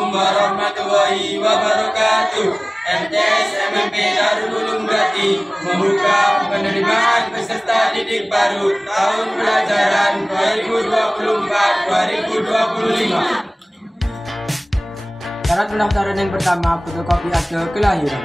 warahmatullahi wabarakatuh. MTS MMP Darul Ulum Grati membuka penerimaan peserta didik baru tahun pelajaran 2024-2025. Syarat pendaftaran yang pertama, fotokopi akte kelahiran.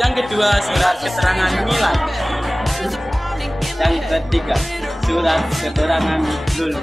Yang kedua, surat keterangan nilai. Yang ketiga, surat keterangan lulus.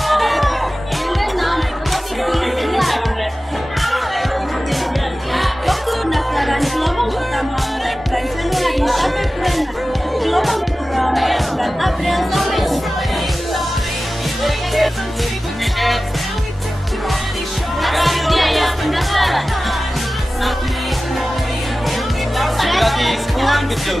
Gedung.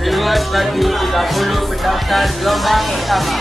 Luas bagi 30 pendaftar gelombang pertama.